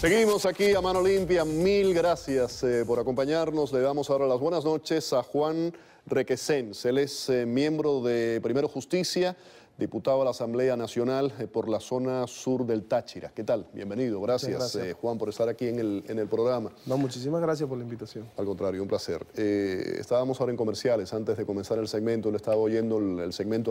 Seguimos aquí a mano limpia. Mil gracias eh, por acompañarnos. Le damos ahora las buenas noches a Juan Requesens. Él es eh, miembro de Primero Justicia diputado a la Asamblea Nacional eh, por la zona sur del Táchira. ¿Qué tal? Bienvenido. Gracias, eh, Juan, por estar aquí en el, en el, programa. No, muchísimas gracias por la invitación. Al contrario, un placer. Eh, estábamos ahora en comerciales antes de comenzar el segmento. Le estaba oyendo el, segmento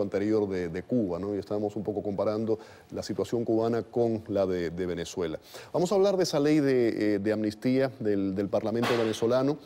anterior de, Cuba, ¿no? Y estábamos un poco comparando la situación cubana con la de, Venezuela. Vamos a hablar de esa ley de, amnistía del, del Parlamento venezolano.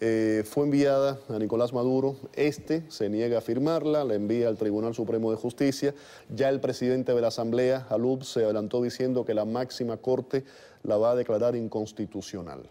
Eh, fue enviada a Nicolás Maduro, este se niega a firmarla, la envía al Tribunal Supremo de Justicia, ya el presidente de la Asamblea, Alub, se adelantó diciendo que la máxima corte la va a declarar inconstitucional.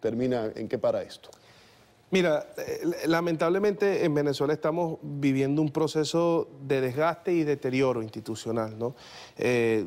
¿Termina en qué para esto? Mira, eh, lamentablemente en Venezuela estamos viviendo un proceso de desgaste y deterioro institucional. ¿no? Eh,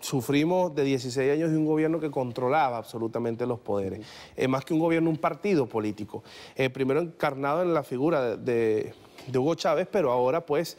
sufrimos de 16 años de un gobierno que controlaba absolutamente los poderes. Es más que un gobierno, un partido político. Eh, primero encarnado en la figura de, Hugo Chávez, pero ahora pues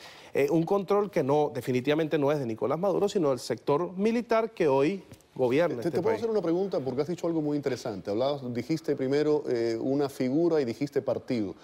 un control que no, definitivamente no es de Nicolás Maduro, sino del sector militar que hoy gobierna. Te, este puedo hacer una pregunta porque has dicho algo muy interesante. Hablabas, dijiste primero eh, una figura y dijiste partido.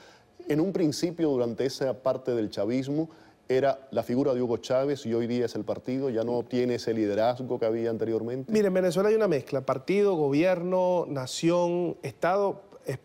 En un principio, durante esa parte del chavismo, era la figura de Hugo Chávez y hoy día es el partido, ya no tiene ese liderazgo que había anteriormente. Mire, en Venezuela hay una mezcla, partido, gobierno, nación, Estado, es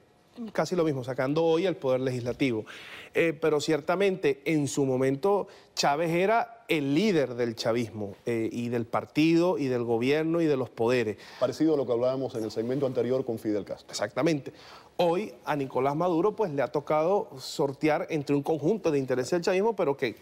casi lo mismo, sacando hoy el poder legislativo. Eh, pero ciertamente en su momento Chávez era el líder del chavismo eh, y del partido y del gobierno y de los poderes. Parecido a lo que hablábamos en el segmento anterior con Fidel Castro. Exactamente. Hoy a Nicolás Maduro pues le ha tocado sortear entre un conjunto de intereses del chavismo, pero que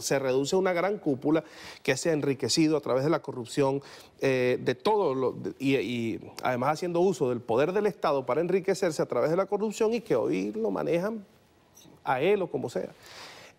se reduce a una gran cúpula que se ha enriquecido a través de la corrupción eh, de todo lo, y, y además haciendo uso del poder del Estado para enriquecerse a través de la corrupción y que hoy lo manejan a él o como sea.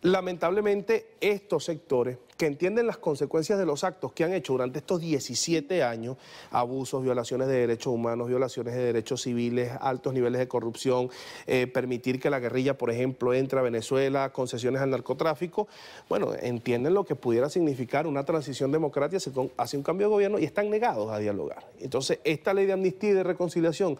Lamentablemente, estos sectores que entienden las consecuencias de los actos que han hecho durante estos 17 años, abusos, violaciones de derechos humanos, violaciones de derechos civiles, altos niveles de corrupción, eh, permitir que la guerrilla, por ejemplo, entre a Venezuela, concesiones al narcotráfico, bueno, entienden lo que pudiera significar una transición democrática hacia un cambio de gobierno y están negados a dialogar. Entonces, esta ley de amnistía y de reconciliación,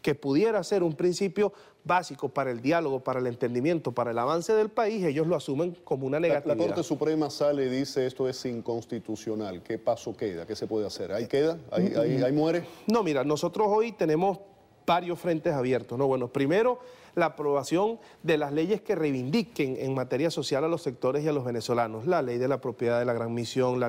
que pudiera ser un principio básico para el diálogo, para el entendimiento, para el avance del país, ellos lo asumen como una negatividad. La, Corte Suprema sale y dice esto es inconstitucional. ¿Qué paso queda? ¿Qué se puede hacer? ¿Ahí queda? ¿Ahí, ahí, muere? No, mira, nosotros hoy tenemos varios frentes abiertos. ¿no? Bueno, primero, la aprobación de las leyes que reivindiquen en materia social a los sectores y a los venezolanos. La ley de la propiedad de la gran misión, la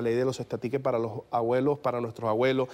ley de los estatiques para los abuelos, para nuestros abuelos,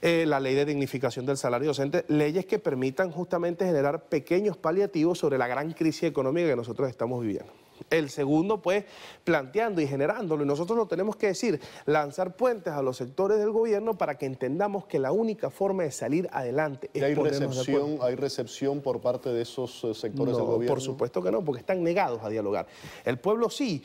eh, la ley de dignificación del salario docente, leyes que permitan justamente generar pequeños paliativos sobre la gran crisis económica que nosotros estamos viviendo. El segundo, pues, planteando y generándolo. Y nosotros lo tenemos que decir, lanzar puentes a los sectores del gobierno para que entendamos que la única forma de salir adelante es ¿Y hay recepción, ¿Hay recepción por parte de esos eh, sectores del gobierno? por supuesto que no, porque están negados a dialogar. El pueblo sí,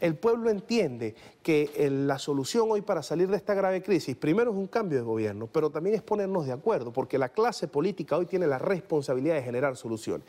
el pueblo entiende que la solución hoy para salir de esta grave crisis, primero es un cambio de gobierno, pero también es ponernos de acuerdo, porque la clase política hoy tiene la responsabilidad de generar soluciones.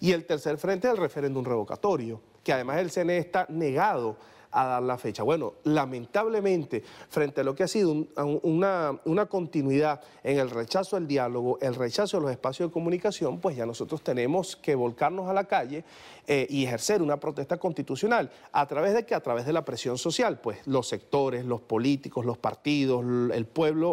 Y el tercer frente es el referéndum revocatorio, que además el CNE está negado a dar la fecha. Bueno, lamentablemente, frente a lo que ha sido una, una, continuidad en el rechazo al diálogo, el rechazo a los espacios de comunicación, pues ya nosotros tenemos que volcarnos a la calle eh, y ejercer una protesta constitucional. ¿A través de qué? A través de la presión social, pues los sectores, los políticos, los partidos, el pueblo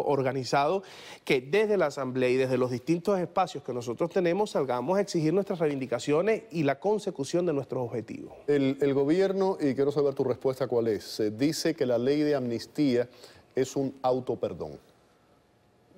organizado, que desde la Asamblea y desde los distintos espacios que nosotros tenemos salgamos a exigir nuestras reivindicaciones y la consecución de nuestros objetivos. El, el gobierno, y quiero saber tu respuesta cuál es, se dice que la ley de amnistía es un autoperdón.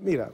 Mira,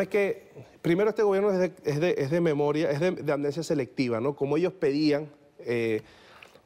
es que, primero, este gobierno es de, memoria, es de, amnesia selectiva, ¿no? Como ellos pedían eh,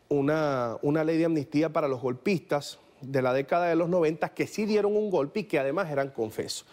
una, una ley de amnistía para los golpistas de la década de los 90 que sí dieron un golpe y que además eran confesos.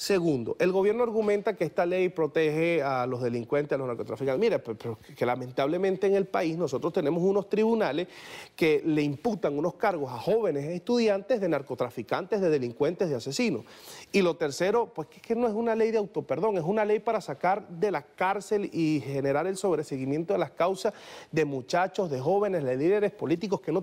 Segundo, el gobierno argumenta que esta ley protege a los delincuentes, a los narcotraficantes. Mira, pero, que lamentablemente en el país nosotros tenemos unos tribunales que le imputan unos cargos a jóvenes estudiantes de narcotraficantes, de delincuentes, de asesinos. Y lo tercero, pues que, no es una ley de autoperdón, es una ley para sacar de la cárcel y generar el sobreseguimiento de las causas de muchachos, de jóvenes, de líderes políticos que no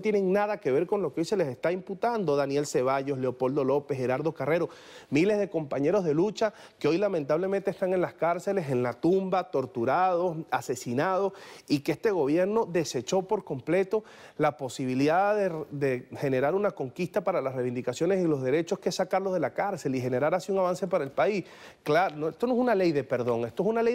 tienen nada que ver con lo que hoy se les está imputando. Daniel Ceballos, Leopoldo López, Gerardo Carrero, miles de compañeros de de lucha que hoy lamentablemente están en las cárceles, en la tumba, torturados, asesinados, y que este gobierno desechó por completo la posibilidad de, generar una conquista para las reivindicaciones y los derechos que sacarlos de la cárcel y generar así un avance para el país. Claro, esto no es una ley de perdón, esto es una ley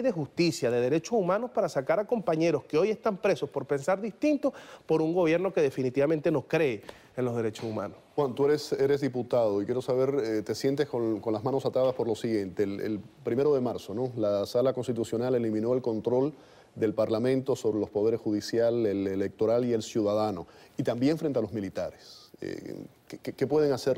de justicia, de derechos humanos para sacar a compañeros que hoy están presos por pensar distinto por un gobierno que definitivamente no cree en los derechos humanos. Juan, tú eres, eres diputado y quiero saber, eh, te sientes con, las manos atadas por lo siguiente. El, primero de marzo, ¿no? La Sala Constitucional eliminó el control del Parlamento sobre los poderes judicial, el electoral y el ciudadano, y también frente a los militares. Eh, ¿qué, pueden hacer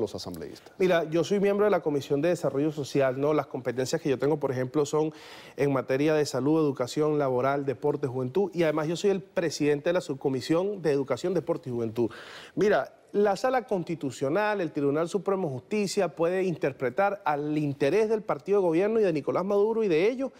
los asambleístas? Mira, yo soy miembro de la Comisión de Desarrollo Social, ¿no? Las competencias que yo tengo, por ejemplo, son en materia de salud, educación, laboral, deporte, juventud, y además yo soy el presidente de la Subcomisión de Educación, Deporte y Juventud. Mira, la Sala Constitucional, el Tribunal Supremo de Justicia puede interpretar al interés del partido de gobierno y de Nicolás Maduro y de ellos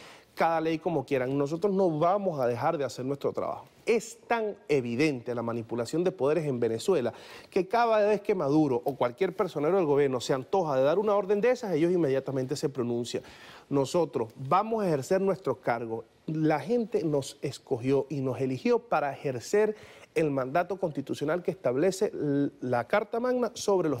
cada ley como quieran. Nosotros no vamos a dejar de hacer nuestro trabajo. Es tan evidente la manipulación de poderes en Venezuela que cada vez que Maduro o cualquier personero del gobierno se antoja de dar una orden de esas, ellos inmediatamente se pronuncian. Nosotros vamos a ejercer nuestros cargos. La gente nos escogió y nos eligió para ejercer el mandato constitucional que establece la Carta Magna sobre los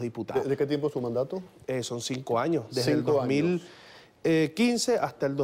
diputados. ¿De, qué tiempo es su mandato? Eh, son cinco años, desde el 2015 hasta el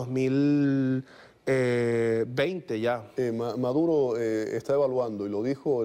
2020 ya. Eh, Maduro eh, está evaluando, y lo dijo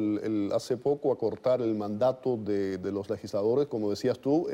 hace poco, acortar el mandato de, los legisladores, como decías tú,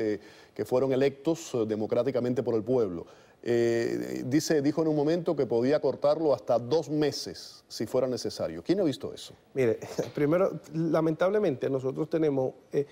que fueron electos democráticamente por el pueblo. Eh, dice, dijo en un momento que podía cortarlo hasta dos meses si fuera necesario. ¿Quién ha visto eso? Mire, primero, lamentablemente nosotros tenemos eh,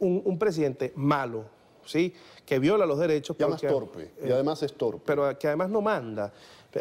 un, presidente malo, ¿sí? que viola los derechos. Y además torpe, y además es torpe. Pero que además no manda.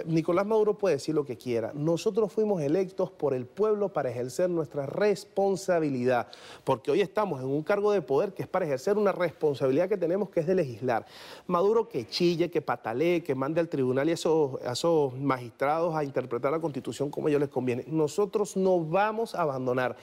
Nicolás Maduro puede decir lo que quiera. Nosotros fuimos electos por el pueblo para ejercer nuestra responsabilidad, porque hoy estamos en un cargo de poder que es para ejercer una responsabilidad que tenemos, que es de legislar. Maduro que chille, que patalee, que mande al tribunal y a esos, a esos magistrados a interpretar la Constitución como ellos les conviene. Nosotros no vamos a abandonar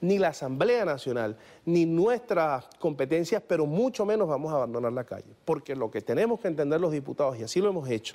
ni la Asamblea Nacional, ni nuestras competencias, pero mucho menos vamos a abandonar la calle. Porque lo que tenemos que entender los diputados, y así lo hemos hecho,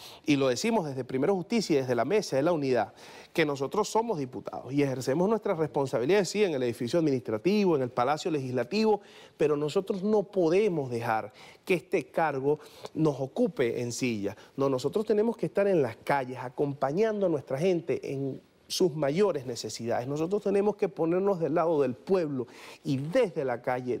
y lo decimos desde Primero Justicia y desde la mesa de la unidad, que nosotros somos diputados y ejercemos nuestras responsabilidades, sí, en el edificio administrativo, en el Palacio Legislativo, pero nosotros no podemos dejar que este cargo nos ocupe en silla. No, nosotros tenemos que estar en las calles acompañando a nuestra gente en sus mayores necesidades. Nosotros tenemos que ponernos del lado del pueblo y desde la calle,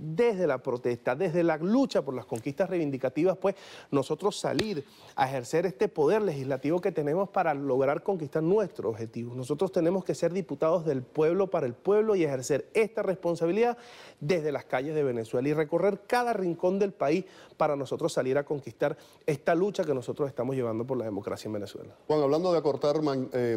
desde la protesta, desde la lucha por las conquistas reivindicativas, pues nosotros salir a ejercer este poder legislativo que tenemos para lograr conquistar nuestros objetivos. Nosotros tenemos que ser diputados del pueblo para el pueblo y ejercer esta responsabilidad desde las calles de Venezuela y recorrer cada rincón del país para nosotros salir a conquistar esta lucha que nosotros estamos llevando por la democracia en Venezuela. Juan, hablando de acortar eh,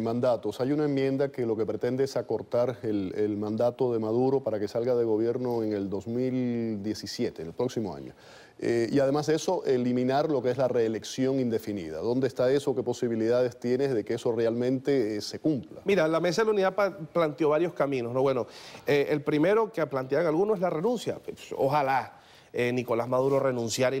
mandatos, hay una enmienda que lo que pretende es acortar el, mandato de Maduro para que salga de gobierno en el 2017, el próximo año. Eh, y además de eso, eliminar lo que es la reelección indefinida. ¿Dónde está eso? ¿Qué posibilidades tienes de que eso realmente eh, se cumpla? Mira, la Mesa de la Unidad planteó varios caminos. ¿no? Bueno, el primero que plantean algunos es la renuncia. Pues, ojalá eh, Nicolás Maduro renunciara y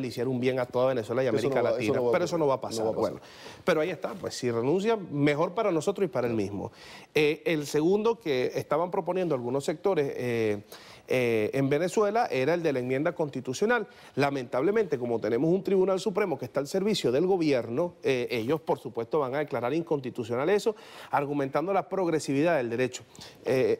le hiciera un bien a toda Venezuela y América Latina. pero eso no va a pasar. Bueno, pero ahí está, pues si renuncia, mejor para nosotros y para él mismo. Eh, el segundo que estaban proponiendo algunos sectores... Eh, eh, en Venezuela era el de la enmienda constitucional. Lamentablemente, como tenemos un Tribunal Supremo que está al servicio del gobierno, eh, ellos por supuesto van a declarar inconstitucional eso, argumentando la progresividad del derecho. Eh,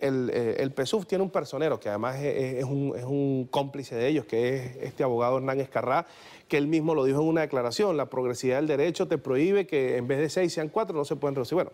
el, el, tiene un personero que además es, un, es un cómplice de ellos, que es este abogado Hernán Escarrá, que él mismo lo dijo en una declaración, la progresividad del derecho te prohíbe que en vez de seis sean cuatro, no se pueden reducir. Bueno,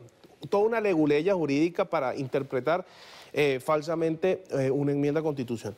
toda una leguleya jurídica para interpretar eh, falsamente eh, una enmienda constitucional.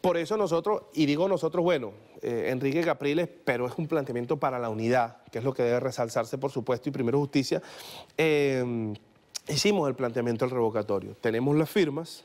Por eso nosotros, y digo nosotros, bueno, eh, Enrique Capriles, pero es un planteamiento para la unidad, que es lo que debe resalzarse, por supuesto, y primero justicia, hicimos el planteamiento del revocatorio. Tenemos las firmas,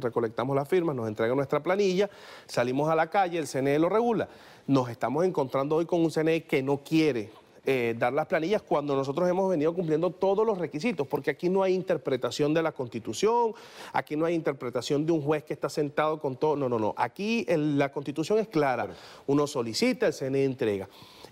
recolectamos las firmas, nos entrega nuestra planilla, salimos a la calle, el CNE lo regula. Nos estamos encontrando hoy con un CNE que no quiere eh, dar las planillas cuando nosotros hemos venido cumpliendo todos los requisitos, porque aquí no hay interpretación de la Constitución, aquí no hay interpretación de un juez que está sentado con todo, no, no, no, aquí la Constitución es clara, uno solicita, el CNE entrega.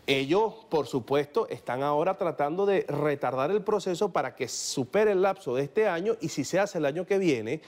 Ellos, por supuesto, están ahora tratando de retardar el proceso para que supere el lapso de este año y si se hace el año que viene,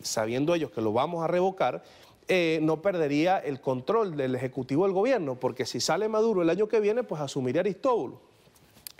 sabiendo ellos que lo vamos a revocar, eh, no perdería el control del Ejecutivo del Gobierno, porque si sale Maduro el año que viene, pues asumiría Aristóbulo.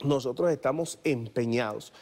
Nosotros estamos empeñados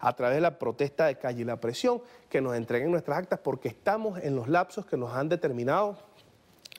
a través de la protesta de calle y la presión que nos entreguen nuestras actas porque estamos en los lapsos que nos han determinado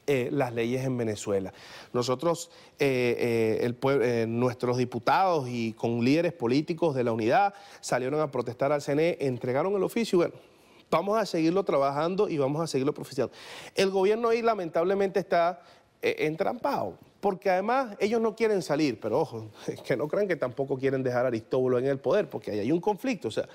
eh, las leyes en Venezuela. Nosotros, eh, nuestros diputados y con líderes políticos de la unidad salieron a protestar al CNE, entregaron el oficio y bueno, vamos a seguirlo trabajando y vamos a seguirlo profesionando. El gobierno ahí lamentablemente está entrampado, porque además ellos no quieren salir, pero ojo, que no crean que tampoco quieren dejar a Aristóbulo en el poder, porque ahí hay un conflicto, o sea,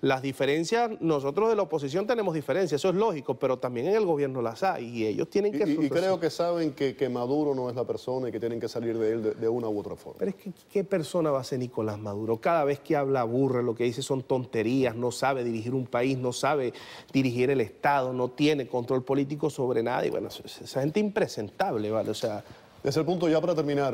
las diferencias, nosotros de la oposición tenemos diferencias, eso es lógico, pero también en el gobierno las hay y ellos tienen que... Y, creo que saben que, Maduro no es la persona y que tienen que salir de él de, una u otra forma. Pero es que, ¿qué persona va a ser Nicolás Maduro? Cada vez que habla aburre, lo que dice son tonterías, no sabe dirigir un país, no sabe dirigir el Estado, no tiene control político sobre nada y bueno, esa gente impresentable, ¿vale? O sea... Desde el punto, ya para terminar,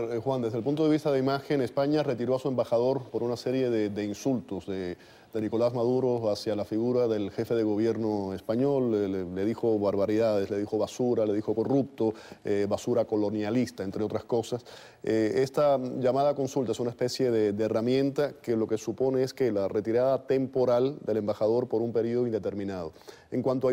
eh, Juan, desde el punto de vista de imagen, España retiró a su embajador por una serie de, insultos de, Nicolás Maduro hacia la figura del jefe de gobierno español. Le, dijo barbaridades, le dijo basura, le dijo corrupto, eh, basura colonialista, entre otras cosas. Eh, esta llamada consulta es una especie de, herramienta que lo que supone es que la retirada temporal del embajador por un periodo indeterminado. En cuanto a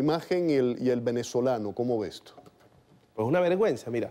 imagen y el, y el venezolano, ¿cómo ves esto? Pues una vergüenza, mira.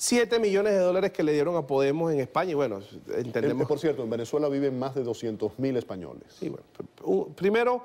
7 millones de dólares que le dieron a Podemos en España y bueno, entendemos... Por cierto, en Venezuela viven más de 200 mil españoles. Sí, bueno, primero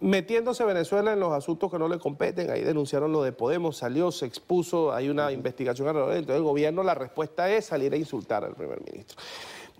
metiéndose Venezuela en los asuntos que no le competen, ahí denunciaron lo de Podemos, salió, se expuso, hay una investigación alrededor, entonces el gobierno la respuesta es salir a insultar al primer ministro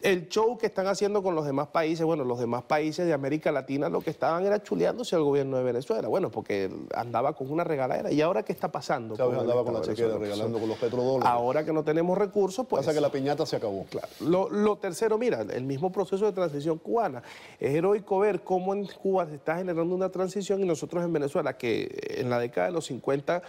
el show que están haciendo con los demás países, bueno, los demás países de América Latina lo que estaban era chuleándose al gobierno de Venezuela, bueno, porque andaba con una regaladera. ¿Y ahora qué está pasando? Andaba con la chequera regalando con los petrodólares. Ahora que no tenemos recursos, pues... Pasa que la piñata se acabó. Claro. Lo, tercero, mira, el mismo proceso de transición cubana. Es heroico ver cómo en Cuba se está generando una transición y nosotros en Venezuela, que en la década de los 50,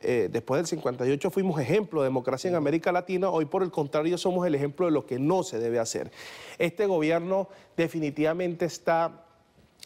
eh, después del 58 fuimos ejemplo de democracia en América Latina, hoy por el contrario somos el ejemplo de lo que no se debe hacer. Este gobierno definitivamente está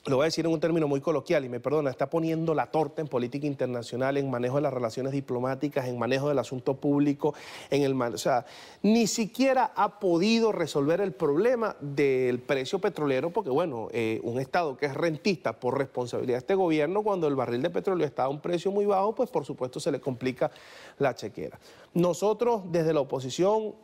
lo voy a decir en un término muy coloquial y me perdona, está poniendo la torta en política internacional, en manejo de las relaciones diplomáticas, en manejo del asunto público, en el o sea, ni siquiera ha podido resolver el problema del precio petrolero, porque bueno, eh, un Estado que es rentista por responsabilidad de este gobierno, cuando el barril de petróleo está a un precio muy bajo, pues por supuesto se le complica la chequera. Nosotros desde la oposición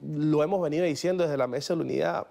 lo hemos venido diciendo desde la Mesa de la Unidad,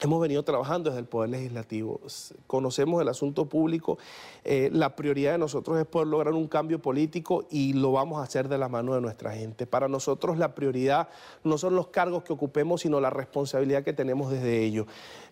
Hemos venido trabajando desde el Poder Legislativo, conocemos el asunto público, eh, la prioridad de nosotros es poder lograr un cambio político y lo vamos a hacer de la mano de nuestra gente. Para nosotros la prioridad no son los cargos que ocupemos, sino la responsabilidad que tenemos desde ellos.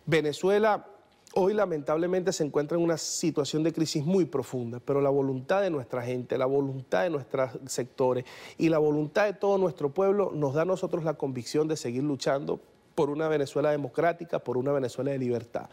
Venezuela hoy lamentablemente se encuentra en una situación de crisis muy profunda, pero la voluntad de nuestra gente, la voluntad de nuestros sectores y la voluntad de todo nuestro pueblo nos da a nosotros la convicción de seguir luchando por una Venezuela democrática, por una Venezuela de libertad.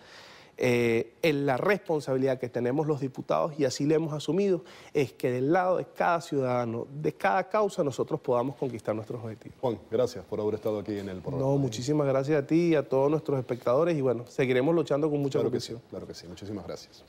Eh, en la responsabilidad que tenemos los diputados, y así le hemos asumido, es que del lado de cada ciudadano, de cada causa, nosotros podamos conquistar nuestros objetivos. Juan, gracias por haber estado aquí en el programa. No, muchísimas gracias a ti y a todos nuestros espectadores, y bueno, seguiremos luchando con mucha claro claro que sí, muchísimas gracias.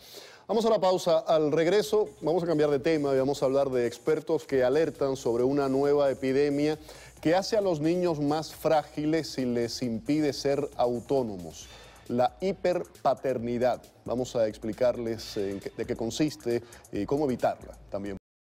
Vamos a la pausa. Al regreso vamos a cambiar de tema y vamos a hablar de expertos que alertan sobre una nueva epidemia que hace a los niños más frágiles y les impide ser autónomos. La hiperpaternidad. Vamos a explicarles de qué consiste y cómo evitarla también.